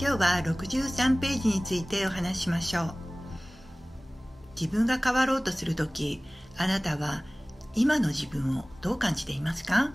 今日は63ページについてお話ししましょう。自分が変わろうとする時あなたは今の自分をどう感じていますか？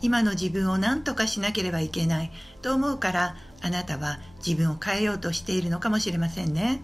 今の自分を何とかしなければいけないと思うからあなたは自分を変えようとしているのかもしれませんね。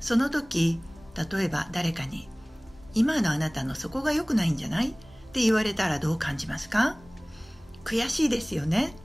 その時例えば誰かに「今のあなたのそこが良くないんじゃない?」って言われたらどう感じますか？悔しいですよね。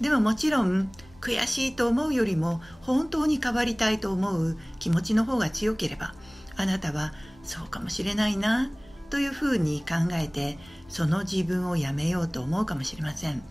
でももちろん悔しいと思うよりも本当に変わりたいと思う気持ちの方が強ければあなたはそうかもしれないなというふうに考えてその自分をやめようと思うかもしれません。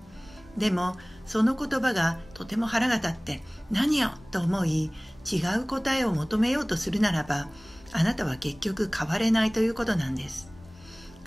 でもその言葉がとても腹が立って何よと思い違う答えを求めようとするならばあなたは結局変われないということなんです。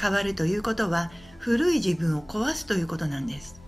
変わるということは古い自分を壊すということなんです。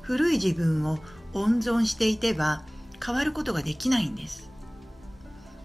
古い自分を温存していては変わることができないんです。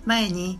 前に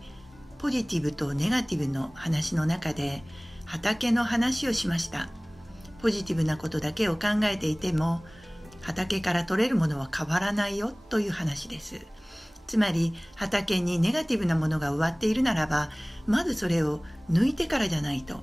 ポジティブとネガティブの話の中で畑の話をしました。ポジティブなことだけを考えていても畑から取れるものは変わらないよという話です。つまり畑にネガティブなものが植わっているならばまずそれを抜いてからじゃないと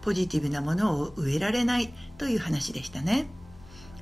ポジティブなものを植えられないという話でしたね。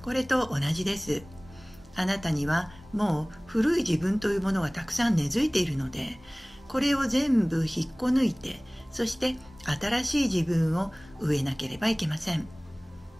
これと同じです。あなたにはもう古い自分というものがたくさん根付いているのでこれを全部引っこ抜いてそして新しい自分を植えなければいけません。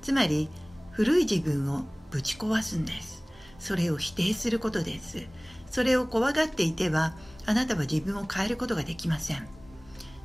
つまり古い自分をぶち壊すんです。それを否定することです。それを怖がっていてはあなたは自分を変えることができません。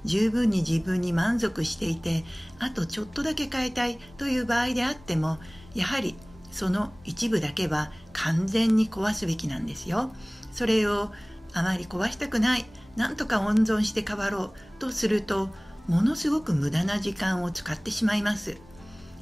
十分に自分に満足していてあとちょっとだけ変えたいという場合であってもやはりその一部だけは完全に壊すべきなんですよ。それをあまり壊したくないなんとか温存して変わろうとするとものすごく無駄な時間を使ってしまいます。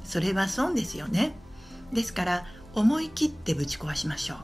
それは損ですよね。ですから思い切ってぶち壊しましょう。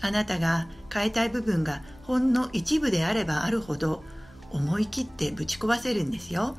あなたが変えたい部分がほんの一部であればあるほど思い切ってぶち壊せるんですよ。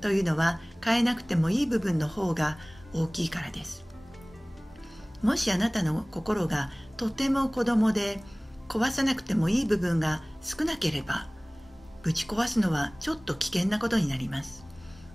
というのは変えなくてもいい部分の方が大きいからです。もしあなたの心がとても子供で壊さなくてもいい部分が少なければぶち壊すのはちょっと危険なことになります。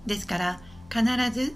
ですから必ず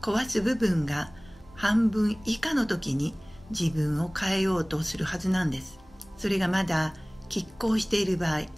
壊す部分が半分以下の時に自分を変えようとするはずなんです。それがまだ拮抗している場合例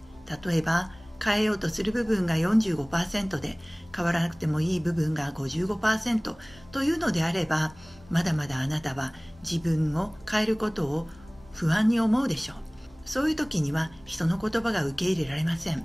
えば変えようとする部分が45%で変わらなくてもいい部分が55%というのであればまだまだあなたは自分を変えることを不安に思うでしょう。そういう時には人の言葉が受け入れられません。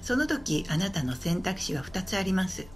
その時あなたの選択肢は2つあります。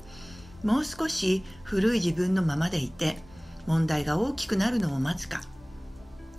もう少し古い自分のままでいて問題が大きくなるのを待つか。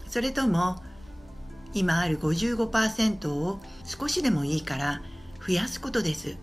それとも今ある55%を少しでもいいから増やすことです。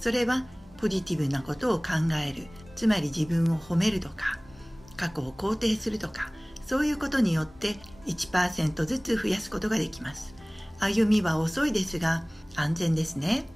それはポジティブなことを考える。つまり自分を褒めるとか過去を肯定するとかそういうことによって1%ずつ増やすことができます。歩みは遅いですが安全ですね。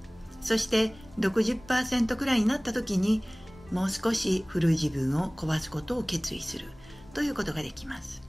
そして60%くらいになった時にもう少し古い自分を壊すことを決意する。ということができます。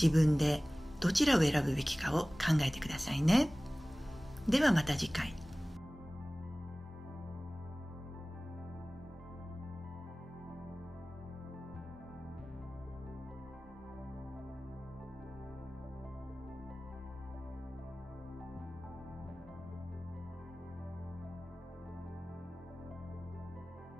自分でどちらを選ぶべきかを考えてくださいね。ではまた次回。